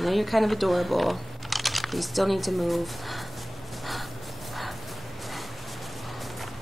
I know you're kind of adorable. But you still need to move.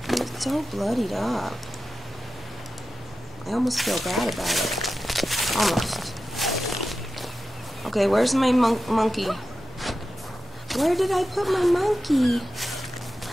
You're so bloodied up. I almost feel bad about it. Almost. Okay, where's my mon monkey? Where did I put my monkey?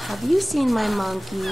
Have you seen my monkey?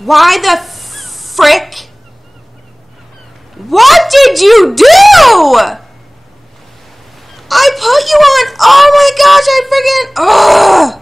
Why the frick? Did you do? I put you on. Oh my gosh, I freaking. Ugh.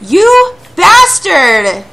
You bastard.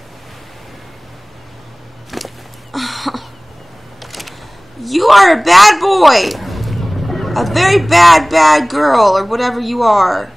You are a bad boy. A very bad, bad girl, or whatever you are.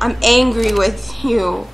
I'm angry with you.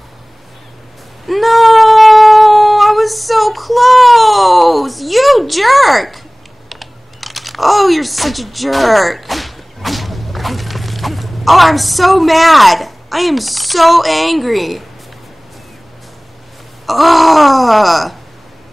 No, I was so close. You jerk. Oh, you're such a jerk. Oh, I'm so mad. I am so angry. Ugh.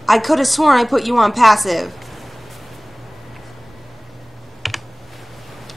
I could have sworn I put you on passive.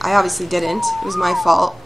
I obviously didn't. It was my fault.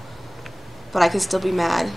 But I can still be mad.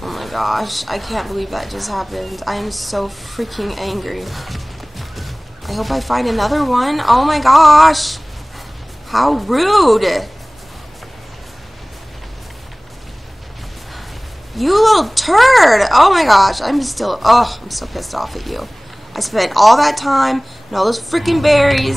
Oh my gosh. I can't believe that just happened. I am so freaking angry. I hope I find another one. Oh my gosh. How rude. You little turd! Oh my gosh, I'm still, oh, I'm so pissed off at you. I spent all that time and all those freaking berries,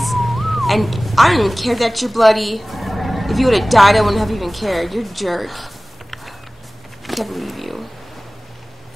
and I don't even care that you're bloody. If you would have died, I wouldn't have even cared. You're a jerk. I can't believe you.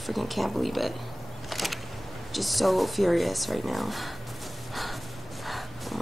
Freaking can't believe it. Just so furious right now.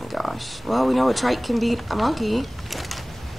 Oh gosh. Well, we know a trike can beat a monkey.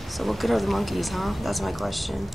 So what good are the monkeys, huh? That's my question.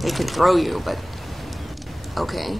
They can throw you, but okay.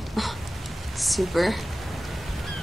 Super.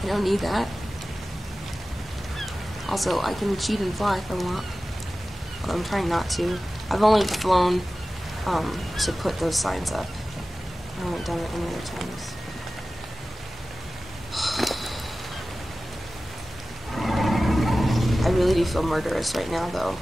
I don't need that. Also, I can cheat and fly if I want. Although I'm trying not to. I've only flown um, to put those signs up. I haven't done it any other times. Really do feel murderous right now, though.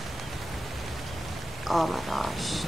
Oh my gosh.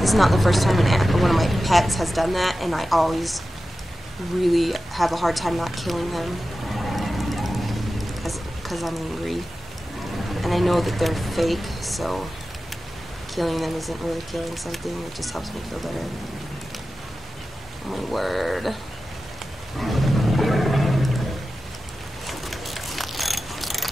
This is not the first time an, one of my pets has done that, and I always really have a hard time not killing them because I'm angry. And I know that they're fake, so killing them isn't really killing something. It just helps me feel better. Oh my word.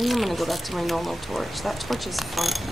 I think I'm gonna go back to my normal torch. That torch is funky.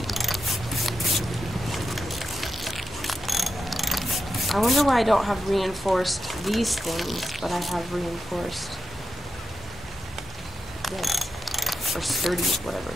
I wonder why I don't have reinforced these things, but I have reinforced this. Or sturdy, whatever.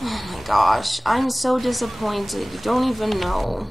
Oh my gosh, I'm so disappointed. You don't even know.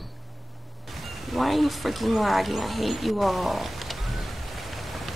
Why are you freaking lagging? I hate you all.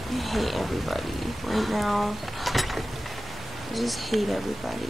I hate everybody right now. I just hate everybody.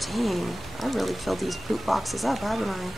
Dang, I really filled these poop boxes up, haven't I?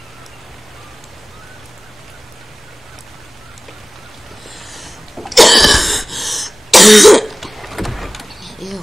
Ew.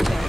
Okay.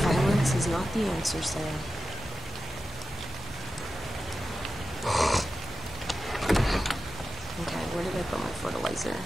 Violence is not the answer, Sarah. Okay, where did I put my fertilizer?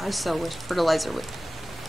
I so wish fertilizer would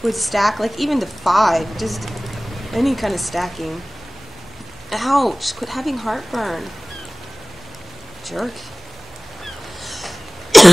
would stack like even to five, just any kind of stacking. Ouch! Quit having heartburn. Jerk.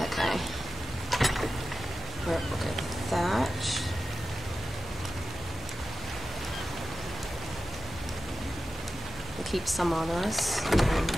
okay. Where, okay, thatch. We'll keep some on us. and then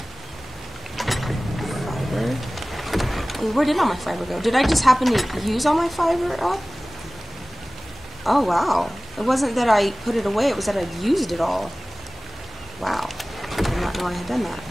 fiber. Where did all my fiber go? Did I just happen to use all my fiber up? Oh, wow. It wasn't that I put it away, it was that I used it all. Wow. I did not know I had done that.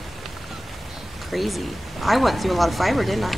Crazy. I went through a lot of fiber, didn't I?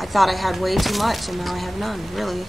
I thought I had way too much, and now I have none, really.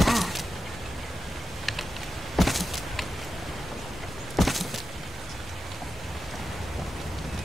Ah.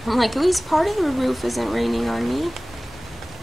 I'm like, at least part of the roof isn't raining on me.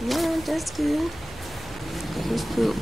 Yeah, that's good. Okay, here's poop.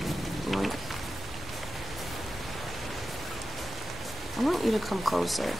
I want you to come closer.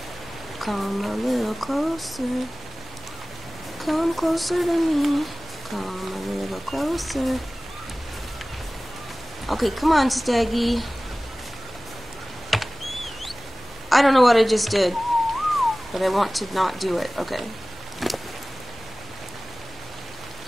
Come a little closer. Come closer to me. Come a little closer. Okay, come on, Steggy. I don't know what I just did, but I want to not do it. Okay.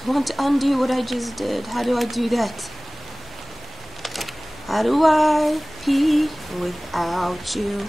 I want to undo what I just did. How do I do that? How do I pee without you?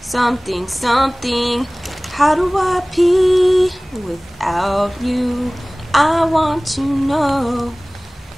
Something, something. How do I pee without you? I want to know.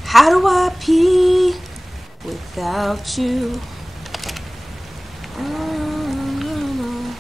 How do I pee without you? Ah,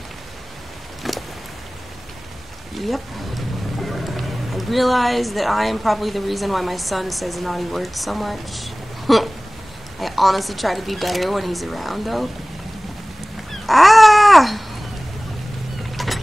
yep. Realize that I am probably the reason why my son says naughty words so much. I honestly try to be better when he's around, though. Ah!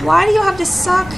Why do you have to suck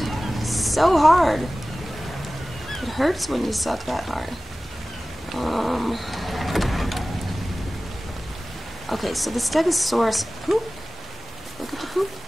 so hard? It hurts when you suck that hard. Um. Okay, so the Stegosaurus poop. Look at the poop.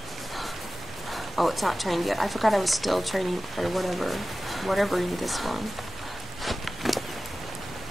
Oh, it's not trained yet. I forgot I was still training or whatever, whatever in this one.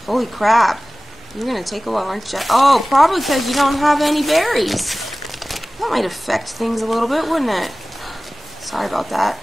Holy crap! You're gonna take a while, aren't you? Oh, probably because you don't have any berries. That might affect things a little bit, wouldn't it? Sorry about that.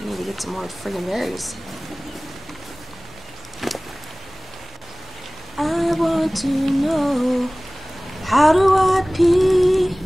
I need to get some more friggin' berries. I want to know how do I pee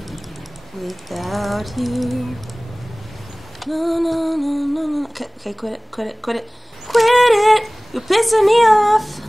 without you? No, no, no, no, no. Okay, okay, quit it, quit it, quit it, quit it! You're pissing me off.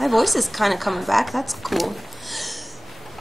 My voice is kind of coming back. That's cool.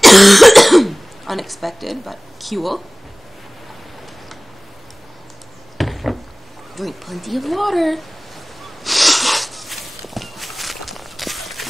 Unexpected, but cool. Drink plenty of water.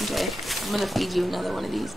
Okay, I'm gonna feed you another one of these.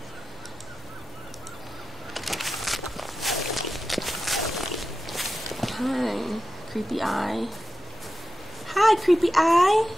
Hi, creepy eye. Hi, creepy eye.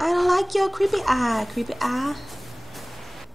I don't like your creepy eye, creepy eye.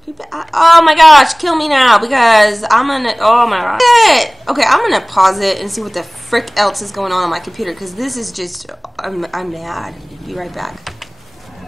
Creepy eye. Oh my gosh, kill me now because I'm gonna. Oh my god. Okay, I'm gonna pause it and see what the frick else is going on on my computer because this is just. I'm, I'm mad. Be right back.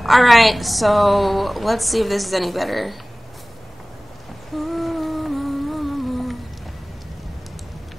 Alright, so let's see if this is any better.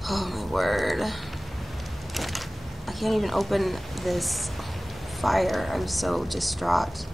Oh my word. Can't even open this fire. I'm so distraught.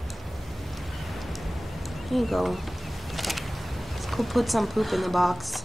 Here you go. Let's go put some poop in the box.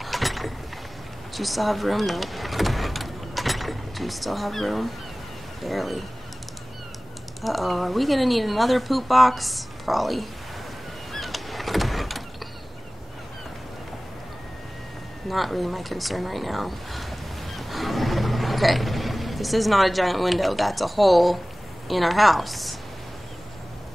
Do you still have room? No. Do you still have room? Barely. Uh-oh, are we gonna need another poop box? Probably. Not really my concern right now. Okay. This is not a giant window. That's a hole in our house.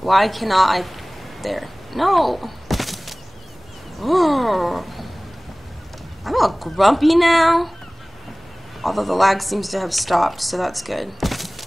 Why cannot I... There. No! I'm all grumpy now. Although the lag seems to have stopped, so that's good.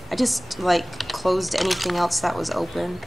I just, like, closed anything else that was open.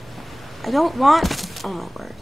I don't want... Oh, my word.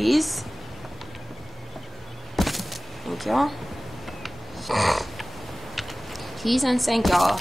Please? Thank y'all. Please and thank y'all.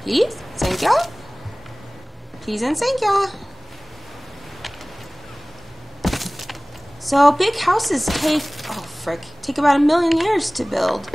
Please? Thank y'all? Please and thank y'all. So big houses take oh frick take about a million years to build,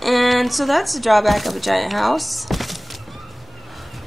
and so that's the drawback of a giant house,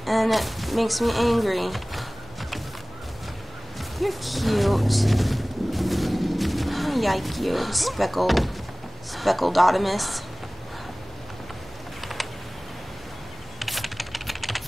and it makes me angry. You're cute. Yike you, speckled, speckledotimus.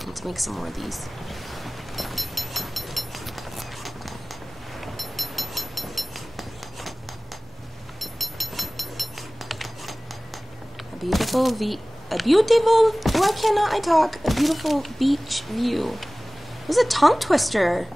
Let's make some more of these. A beautiful v a beautiful why cannot I talk? A beautiful beach view. It was a tongue twister.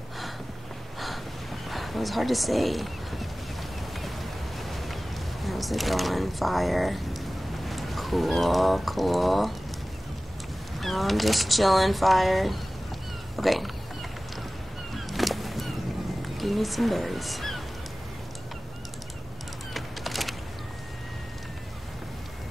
It was hard to say. How's it going? Fire. Cool, cool. I'm just chilling, fire. Okay. Give me some berries.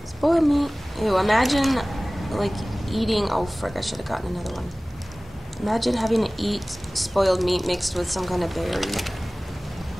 Spoiled meat. Ew, imagine, like, eating... Oh, frick, I should have gotten another one. Imagine having to eat spoiled meat mixed with some kind of berry.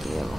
Ew.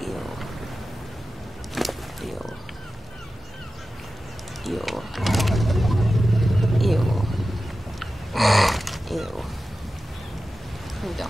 Ew. Ew. Ew. Ew. Ew. Here we go.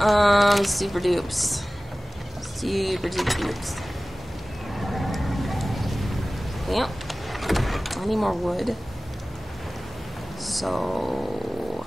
Um, super dupes. Super duper dupes. Yep. I need more wood. So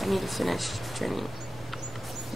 I need to finish training.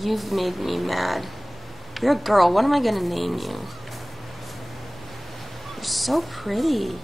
You've made me mad. You're a girl. What am I gonna name you? You're so pretty.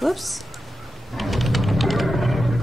Whoops.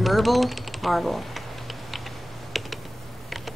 Marble, marble.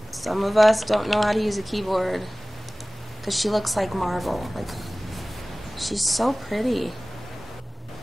Some of us don't know how to use a keyboard because she looks like marble. Like, she's so pretty.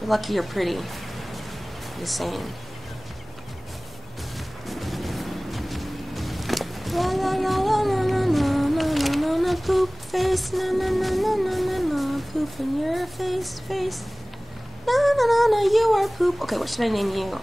You're lucky you're pretty. The same. La la la la na na na na na na na poop face na na na na na na na poop in your face face na na na na you are poop. Okay, what should I name you?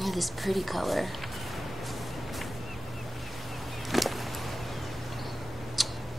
You're this pretty color.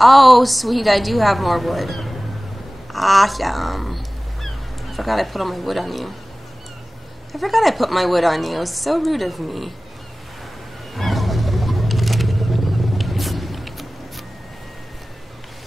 Oh, sweet, I do have more wood. Awesome. I forgot I put all my wood on you. I forgot I put my wood on you. So rude of me.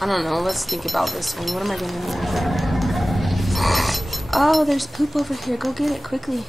I don't know. Let's think about this one. What am I going to do? Oh, there's poop over here. Go get it quickly.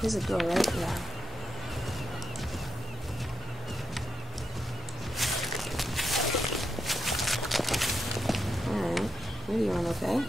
Here's a girl, right? Yeah. Alright. You're doing okay.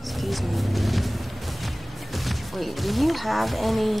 Excuse me. Wait, do you have any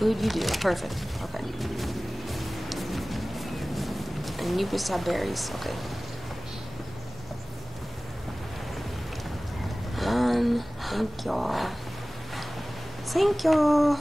food? You do. Perfect. Okay. And you just have berries. Okay. Thank y'all. Thank y'all.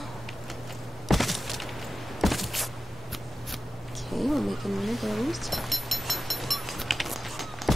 Okay, we're making one of those.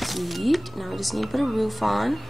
Sweet. Now we just need to put a roof on.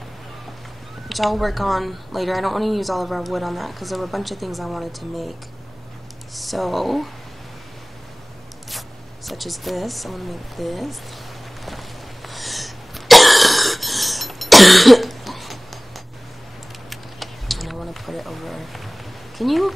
Which I'll work on later. I don't want to use all of our wood on that because there were a bunch of things I wanted to make. So, such as this. I want to make this. and I want to put it over. Can you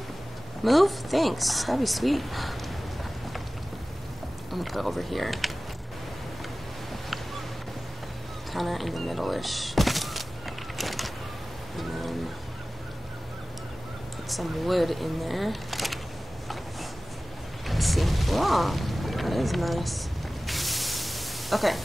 move? Thanks. That'd be sweet. I'm gonna put it over here. Kinda in the middle-ish. And then put some wood in there. Let's see. Wow, that is nice. Okay.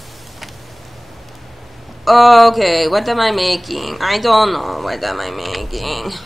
Okay, what am I making? I don't know what am I making.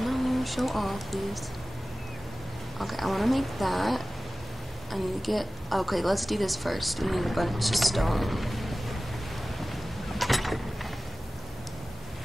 No, show off, please. Okay, I want to make that. I need to get... Okay, let's do this first. We need a bunch of stone.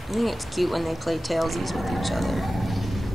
I think it's cute when they play tailsies with each other.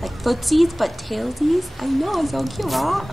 Like footsies, but tailsies? I know, it's so cute, right?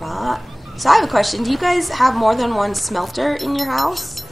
Right? So I have a question. Do you guys have more than one smelter in your house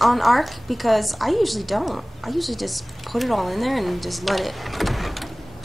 on Ark? Because I usually don't. I usually just put it all in there and just let it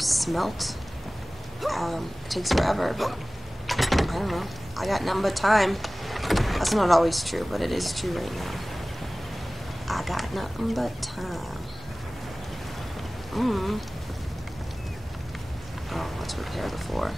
smelt. Um, it takes forever, but I don't know. I got nothing but time. That's not always true, but it is true right now. I got nothing but time. Mmm. Oh, let's repair the floor.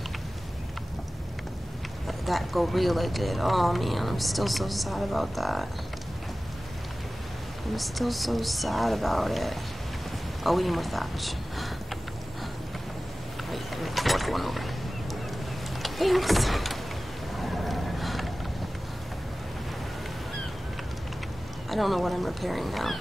That, that gorilla did. Oh man, I'm still so sad about that. I'm still so sad about it. Oh, we need more thatch. One over. Thanks. I don't know what I'm repairing now.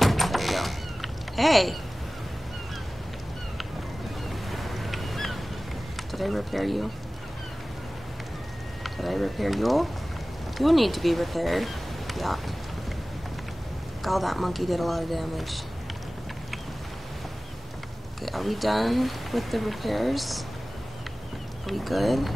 There we go. Hey! Did I repair you? Did I repair you? You need to be repaired. Yeah. God, that monkey did a lot of damage. Okay, are we done with the repairs? Are we good?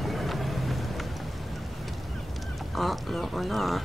Oh, no, we're not.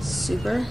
Super.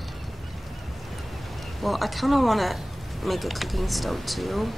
Well, I kind of want to make a cooking stove too.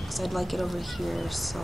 Because I'd like it over here, so...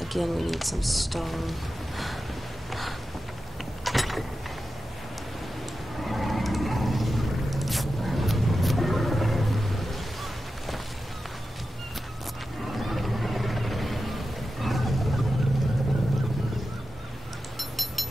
Again, we need some stone.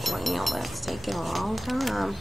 Wow, that's taking a long time.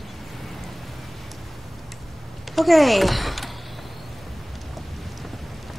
Okay.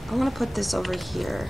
I want to put this over here.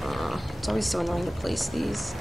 Uh, it's always so annoying to place these.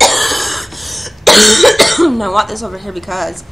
I want this over here because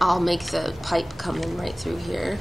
I'll make the pipe come in right through here.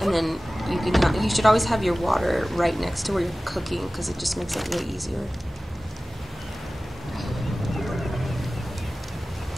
And then you can have, you should always have your water right next to where you're cooking because it just makes it way easier.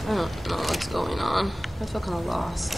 I don't know what's going on. I feel kind of lost.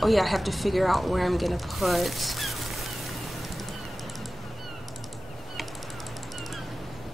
Oh yeah, I have to figure out where I'm gonna put.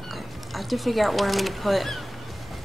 Okay, I have to figure out where I'm gonna put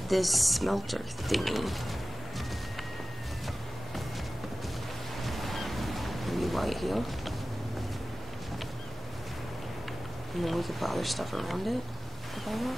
this smelter thingy. Right here. And then we could put other stuff around it. If I want.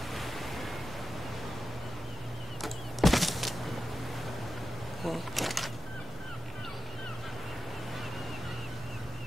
Okay.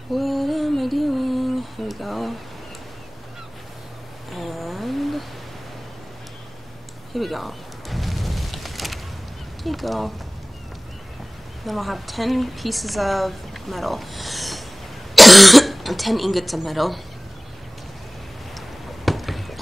What am I doing? Here we go. And here we go. Here we go. Then we'll have 10 pieces of metal. 10 ingots of metal.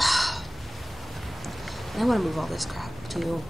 I want to move all this crap too.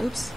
Oops.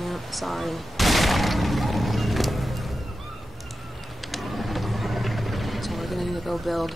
Yep, sorry. So we're gonna need to go build.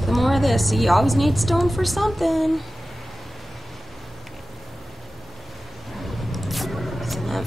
Them more of this. See, you always need stone for something.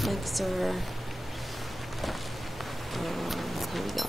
Mixer. Um, here we go.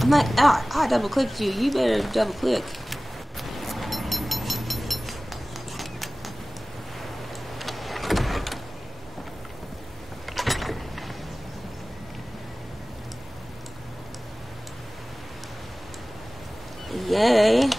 I'm like, ah, I double clicked you. You better double click. Yay.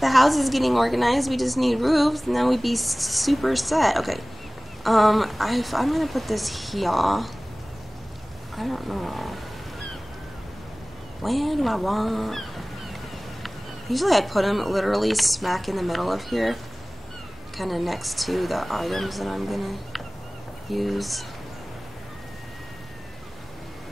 The is getting organized. We just need roofs and then we'd be super set. Okay. Um, I, I'm gonna put this here. I don't know. Where do I want? Usually I put them literally smack in the middle of here. Kind of next to the items that I'm gonna use.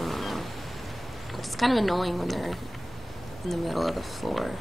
Um, it's kind of annoying when they're in the middle of the floor.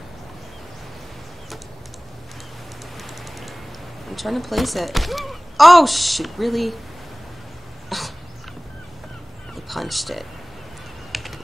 I'm trying to place it. Oh shoot, really? I punched it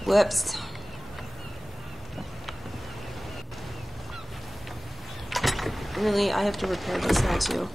Whoops. Really, I have to repair this now too.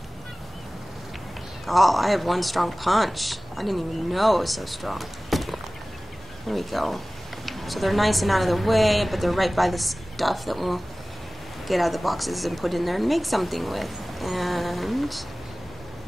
Oh, I have one strong punch. I didn't even know it was so strong. There we go. So they're nice and out of the way, but they're right by the stuff that we'll get out of the boxes and put in there and make something with. And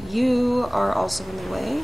you are also in the way.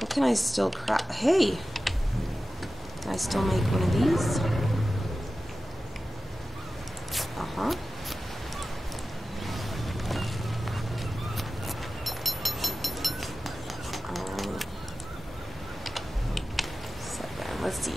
What can I still craft? Hey! Can I still make one of these? Uh-huh. Let's see.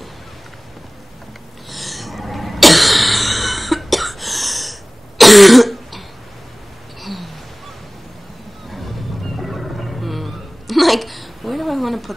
like, where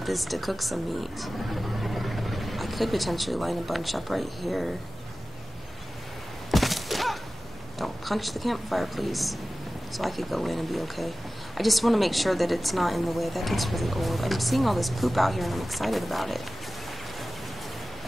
this to cook some meat? I could potentially line a bunch up right here. Don't punch the campfire, please. So I could go in and be okay. I just want to make sure that it's not in the way. That gets really old. I'm seeing all this poop out here and I'm excited about it.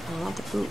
I want the poop.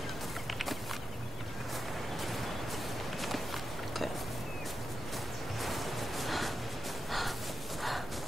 Okay.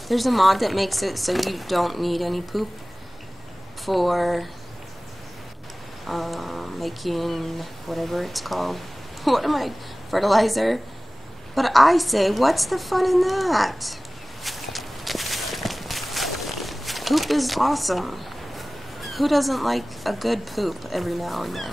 There's a mod that makes it so you don't need any poop for um, making whatever it's called. what am I? Fertilizer. But I say, what's the fun in that? Poop is awesome. Who doesn't like a good poop every now and then?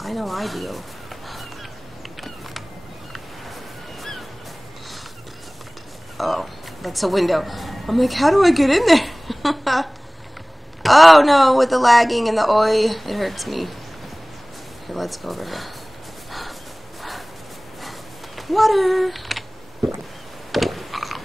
I know I do. Oh, that's a window. I'm like, how do I get in there? oh no, with the lagging and the oi, it hurts me. Here, let's go over here. Water!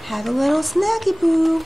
Have a little snacky boo.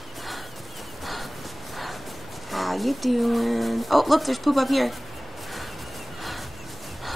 How you doing? Oh, look, there's poop up here.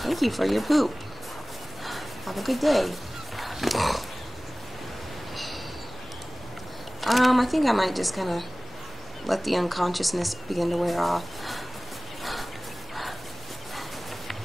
Thank you for your poop. Have a good day. Um, I think I might just kind of let the unconsciousness begin to wear off.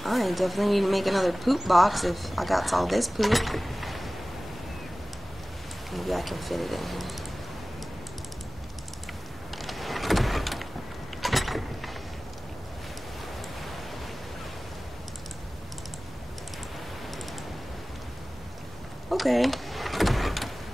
I definitely need to make another poop box if I got all this poop. Maybe I can fit it in here. Okay.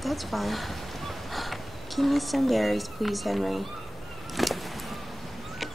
That's fine. Give me some berries, please, Henry.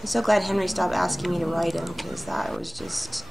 I'm so glad Henry stopped asking me to write him, because that was just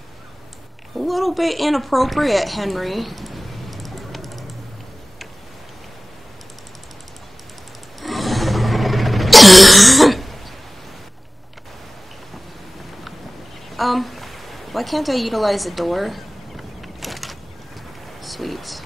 a little bit inappropriate, Henry. um, why can't I utilize the door? Sweet.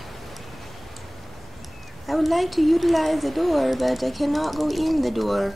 I would like to utilize the door, but I cannot go in the door.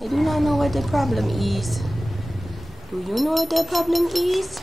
I do not know what the problem is. Do you know what the problem is?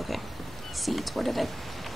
Okay. Seeds. Where did I...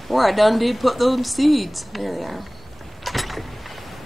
Where I done did put those seeds. There they are.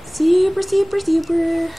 Super, super, super.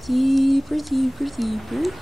Super, super, super.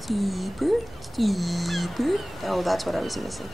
Super, super. Oh, that's what I was missing.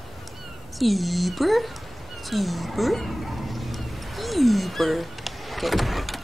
Super, super, super. Okay.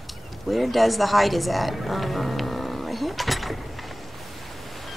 Where does the hide is at? Um, right here.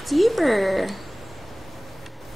Super.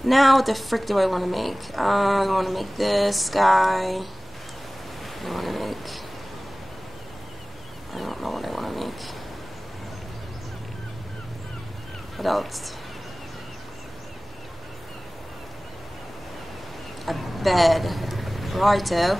Now, what the frick do I want to make? Uh, I want to make this guy. I want to make. I don't know what I want to make. What else? A bed. Righto.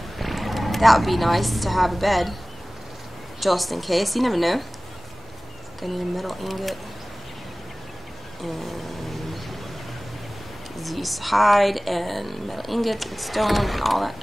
That would be nice to have a bed. Just in case. You never know. I need a metal ingot. And these hide and metal ingots and stone and all that.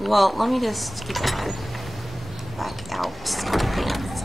Well, let me just get that back out pants.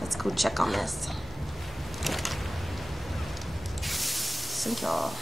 Let's go check on this. Thank y'all.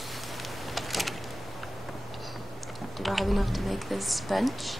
Do I have enough to make this bench?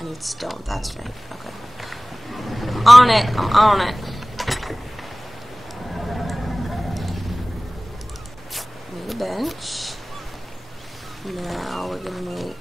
I need stone. That's right. Okay. I'm on it. I'm on it. Made a bench. Now we're gonna make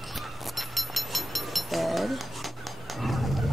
a bed.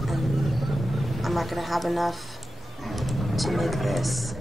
And I'm not gonna have enough to make this.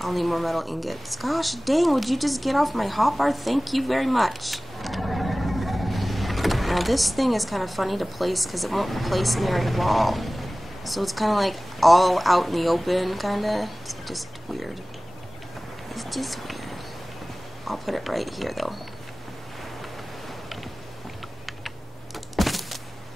I'll need more metal ingots. Gosh dang, would you just get off my hotbar? Thank you very much. Now this thing is kind of funny to place because it won't place near a wall. So it's kind of like all out in the open, kind of. It's just weird. It's just weird. I'll put it right here though.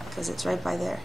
Because it's right by there.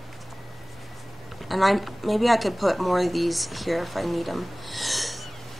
And I maybe I could put more of these here if I need them.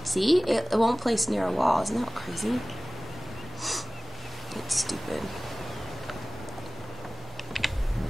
See? It, it won't place near a wall. Isn't that crazy? Stupid.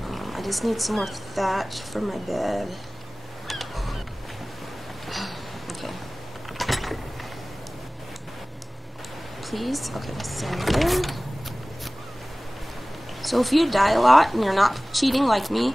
Um, I just need some more thatch for my bed. Okay. Please? Okay, seven. So if you die a lot and you're not cheating like me,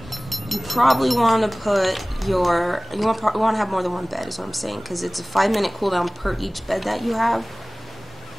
you probably want to put your you want want to have more than one bed is what I'm saying because it's a five minute cooldown per each bed that you have.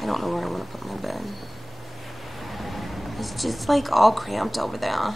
I don't know where I want to put my bed. It's just like all cramped over there.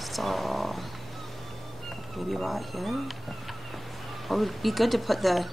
So maybe right here. Or would it be good to put the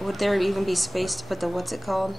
would there even be space to put the what's it called?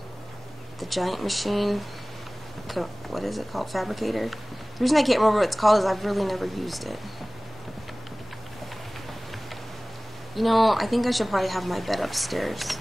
The giant machine what is it called? Fabricator. The reason I can't remember what it's called is I've really never used it. You know, I think I should probably have my bed upstairs.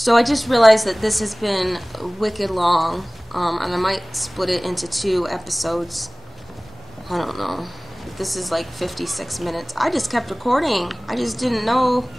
So I just realized that this has been wicked long. Um, and I might split it into two episodes. I don't know. This is like 56 minutes. I just kept recording. I just didn't know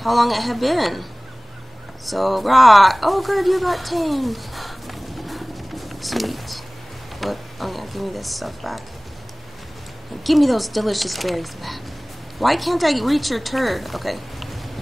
how long it had been. So, right. Oh, good, you got tamed. Sweet. What? Oh, yeah, give me this stuff back. And give me those delicious berries back. Why can't I reach your turd? Okay.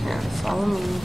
Here, follow me.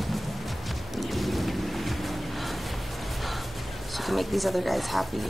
Can make these other guys happy.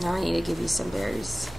Now I need to give you some berries.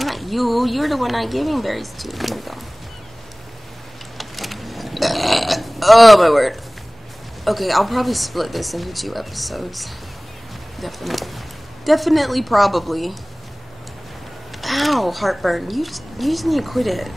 Not you. You're the one I'm giving berries to. Here we go. oh, my word. Okay, I'll probably split this into two episodes. Definitely. Definitely, probably. Ow, heartburn. You just, you just need to quit it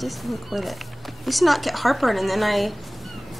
just didn't quit it. I used to not get heartburn, and then I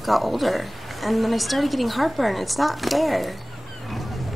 got older, and then I started getting heartburn. It's not fair.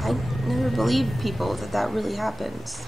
I never believed people that that really happens.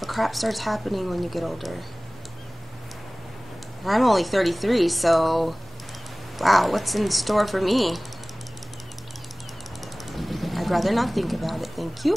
But crap starts happening when you get older. I'm only 33, so wow, what's in store for me? I'd rather not think about it, thank you.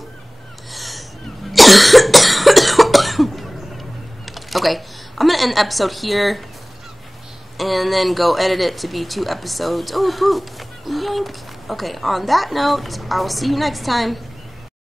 okay, I'm going to end episode here and then go edit it to be two episodes. Oh, poop. Yank. Okay, on that note, I will see you next time.